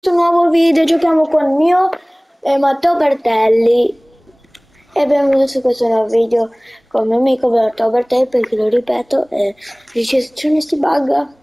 questo nuovo video giochiamo con mio e Matteo Bertelli. E benvenuti su questo nuovo video con mio amico Matteo Bertelli perché lo ripeto e recensione si bugga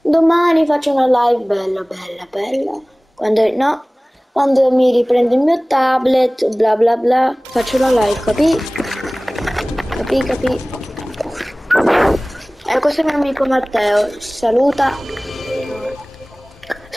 domani faccio una live bella bella bella. Quando no quando mi riprendo il mio tablet bla bla bla faccio la live capì capì capì e questo è mio amico Matteo. Saluta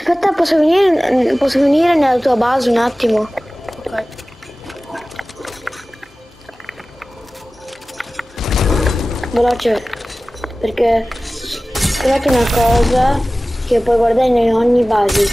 Aspetta, posso venire, posso venire nella tua base un attimo? Ok. Veloce, perché trovate una cosa che puoi guardare in ogni base.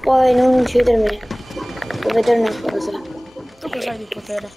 Poi non uccidermi, puoi vedere una cosa. Tu cos'hai di potere?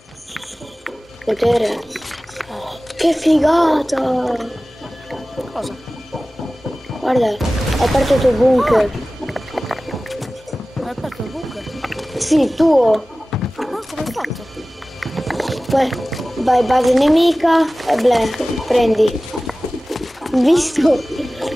Potere? Che figata! Cosa? Guarda, ho aperto il tuo bunker. Hai aperto il bunker? Sì, tuo. Ma come hai fatto? Poi vai base nemica e ble, prendi. Visto?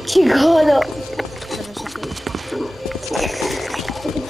Ci godo.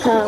Ah.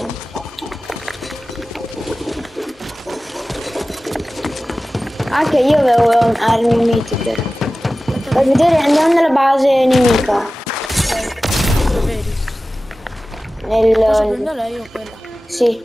Anche io avevo armi mitiche. A vedere, andiamo nella base nemica. Posso Nel... prendere lei o quella? Sì.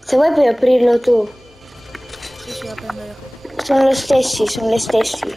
Se vuoi puoi aprirlo tu. Sì, sì, la prendo io. Sono lo stessi, sono le stessi.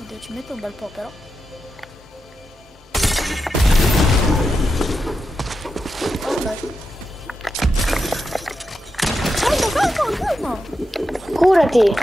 Oddio, ci metto un bel po' però. Ok. Calma, calma, calma! Curati.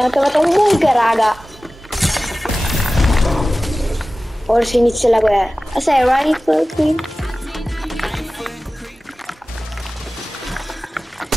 Abbiamo trovato un bunker, raga. Ora si inizia la guerra. Ah, Sei rifle qui?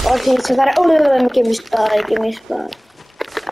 Ora si inizia a fare... Oh, che mi spara, che mi spara.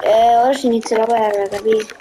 Eh, ora si inizia la guerra, capito?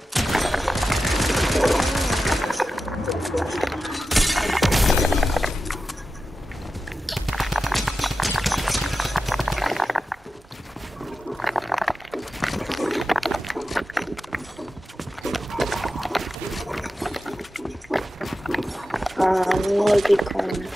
Ah, nuovo il piccone.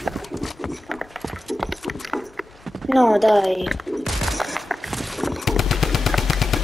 No, dai.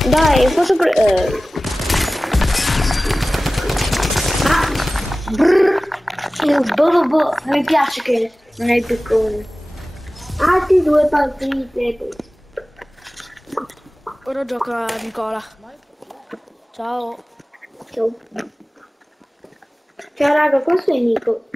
Dai, posso pre... eh. Ah! Brrr. Il boh boh, mi piace che non è il piccone. Altri due partite. Ora gioca Nicola. Ciao. Ciao. Ciao raga, questo è Nico.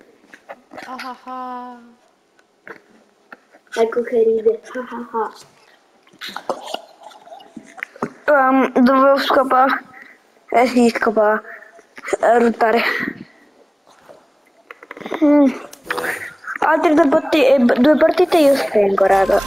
Ah ah ah. Ecco che ride. um, dovevo scappare. Eh sì, scappare. A ruttare. Mm. Altre due, partite, due partite io spengo, raga.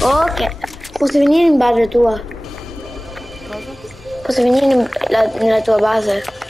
Ok. Posso venire in base tua? Cosa? Posso venire in- la- nella tua base?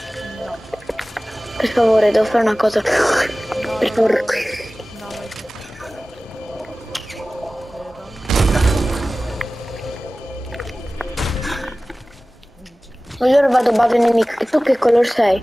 Per favore, devo fare una cosa. Per favore. No, vai. Allora vado base nemica. E tu che colore sei?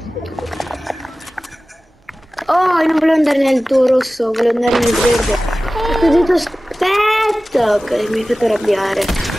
Oh, non volevo andare nel tuo rosso, volevo andare nel verde. Ho detto aspetta! Ok, mi hai fatto arrabbiare.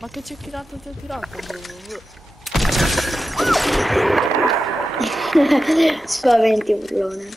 Ma che cecchinato ti ho tirato? Spaventi, burlone.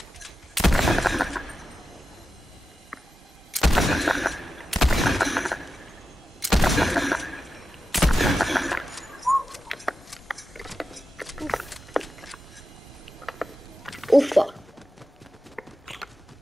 Uffa.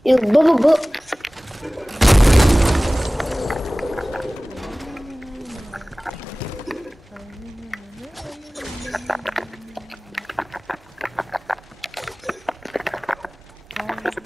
Il bo bo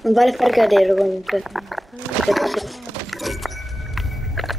Non vale far cadere comunque.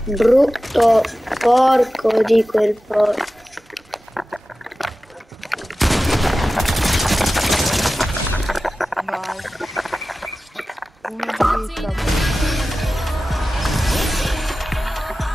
Brutto porco di quel porco.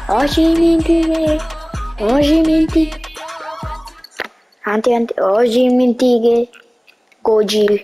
Oggi mentire, oggi menti. Anti anti, oggi mentighe. Goji.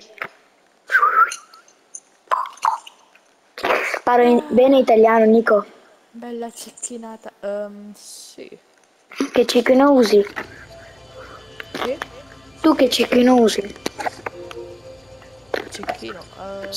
Parlo in- bene italiano, Nico. Bella cecchinata. Ehm, sì. Che cecchino usi? Che? Tu che cecchino usi? Cecchino. ehm,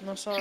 non so. non-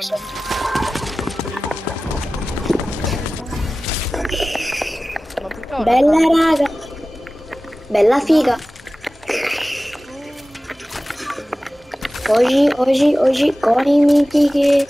Ho Bella una- raga. Bella figa. Oggi, oggi, oggi con i mitiche.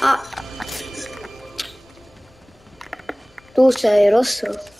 Ah. Tu sei rosso?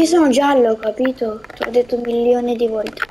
Io sono giallo, capito? Ti ho detto un milione di volte.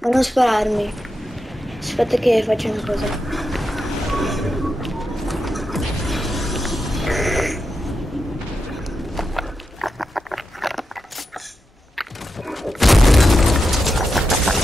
Ma non spararmi. Aspetta che faccio una cosa.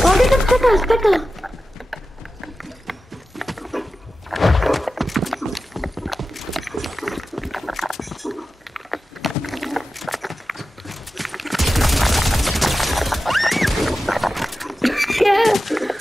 Aspetta, aspetta, aspetta.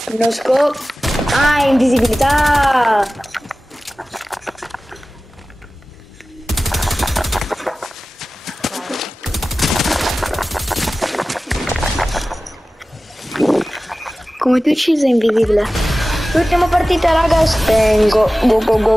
Uno scopo. Ah, invisibilità. Come ti ucciso invisibile? L'ultima partita, raga, spengo. Go go go.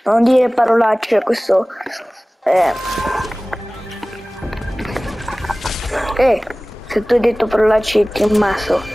Non dire parolacce, questo... Eh. Eh, se tu hai detto parolacce ti ammazzo.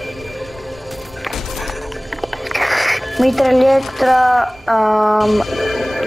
Mitraglietta... Um,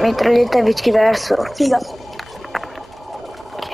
mitraglietta e viceversa. Figa.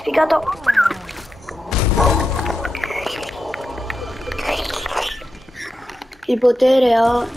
Figato. Il potere ho...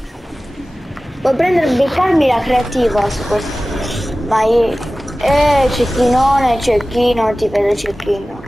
Puoi prendere beccarmi la creativa su questo. Ma io... Eh, cecchinone, cecchino, ti vedo cecchino.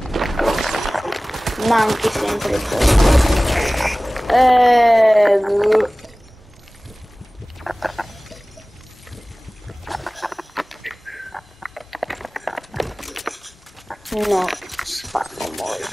Manchi sempre. Eh... No, spacco molto.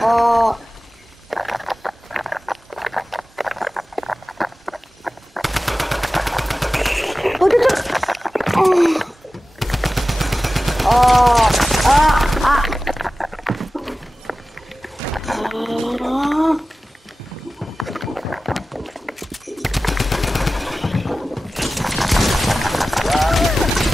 Oh... Oh,